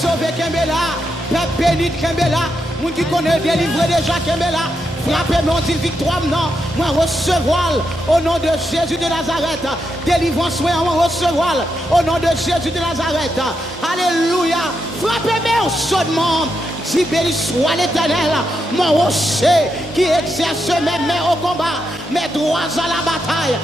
sauvé Kembela, peuple béni Kembela, moun qui connaît délivré déjà Kembela. Frappez-moi, dit victoire, non. Moi, recevoir au nom de Jésus de Nazareth. Délivrance, moi, recevoir au nom de Jésus de Nazareth. Alléluia. Frappez-moi chaudement. Si béni soit l'éternel, mon rocher qui exerce mes mains au combat, mes droits à la bataille.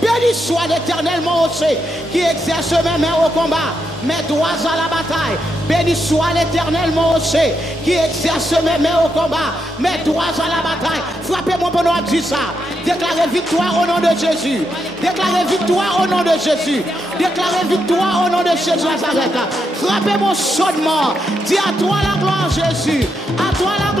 Béni soit l'éternel, mon rocher qui exerce mes mains au combat, mes droits à la bataille. Béni soit l'éternel, mon rocher, qui exerce mes mains au combat, mes droits à la bataille. Frappez-moi pendant que dire ça. Déclarez victoire au nom de Jésus. Déclarez victoire au nom de Jésus. Déclarez victoire au nom de Jésus Nazareth. Frappez-moi chaudement. Dis à toi la gloire, Jésus. À toi la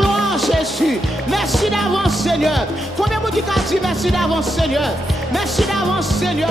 gloire, Jésus. Merci d'avance, Seigneur. Combien de qui merci d'avance, Seigneur? Merci d'avance, Seigneur.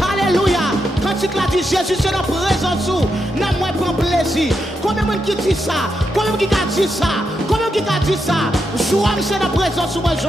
Alléluia. Quand tu l'as dit, Jésus, c'est la présence où? Nous moins prend plaisir. Combien de qui dit ça? Combien de qui dit ça? Combien de qui dit ça? Joie, c'est la présence où moi je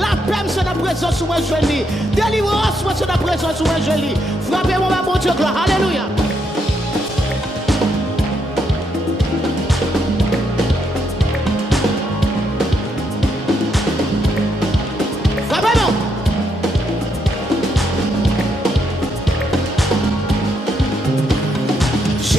La paix, c'est la présence où moi je Délivrance, c'est la présence où moi je Frappez-moi, mon Dieu, gloire. Alléluia.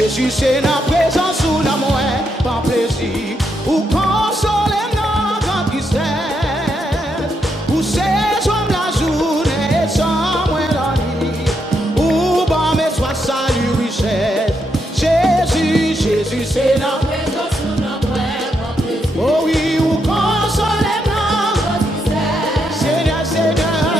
Jésus, c'est la présence ou la moins, pas plaisir,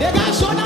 pegar a sua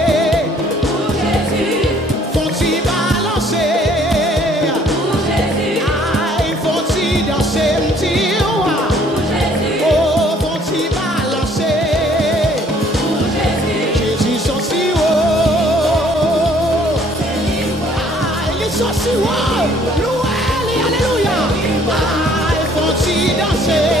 say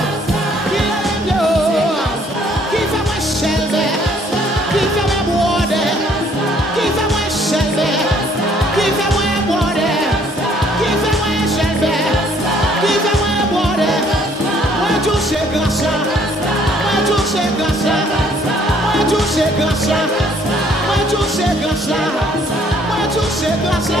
ser graça,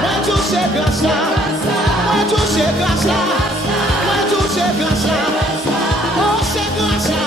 pode ser graça, pode ser graça, pode ser graça, ou ser graça,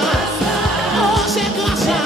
ou ser graça,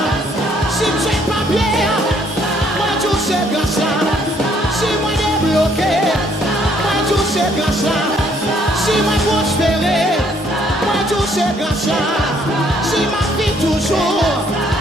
si tu es pode ser graça, si moi débloqué, pode ser graça, si você prospéré, pode ser graça, si ma vie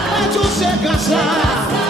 pode ser graça.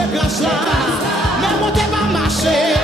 touche grâce là, mais moi t'es pas marché,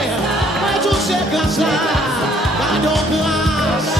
moi touche grâce là, gardons grâce,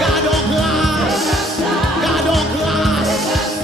gardons grâce, gardons grâce.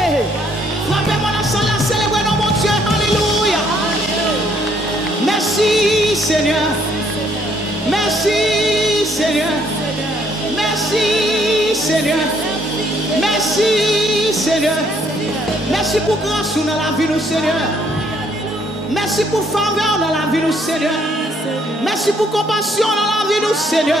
Merci pour compassion dans la vie du Seigneur.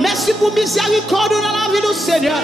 Merci pour miséricorde dans la vie du Seigneur.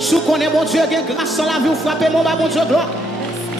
Sous qu'on mon Dieu, que grâce dans la vie, vous frappez mon bas, mon Dieu, gloire.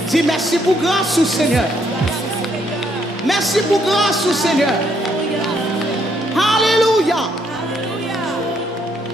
Dis merci pour grâce au Seigneur. Merci pour grâce au Seigneur. Alléluia.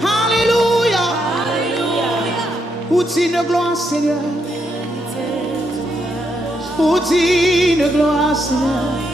Alléluia. Outil de gloire, Seigneur. Outil de gloire, Seigneur.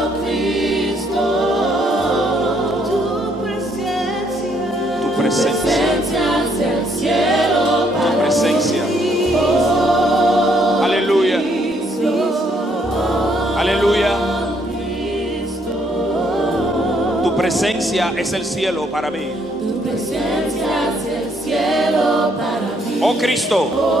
es el cielo para mí. Tu presencia es el cielo para mí. Oh Cristo.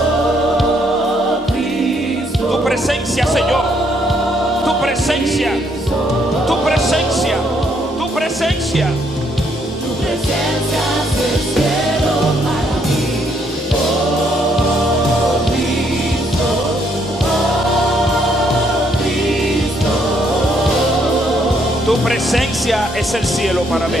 presencia es el cielo para mí.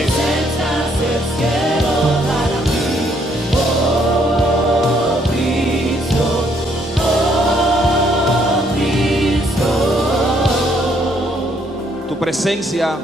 Tu presencia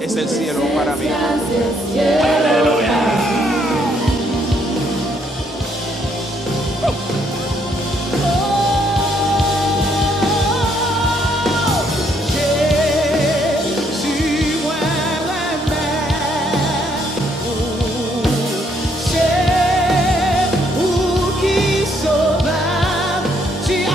es el cielo para mí. Aleluya.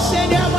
Senhor.